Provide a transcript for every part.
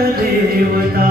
देवता.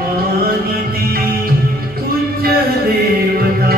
मानिती कुंज देवता.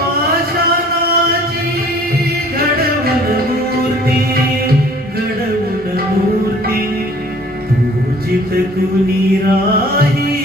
पाषाणाची घडवून मूर्ती घडवून मूर्ती. पूजित कुणी राही?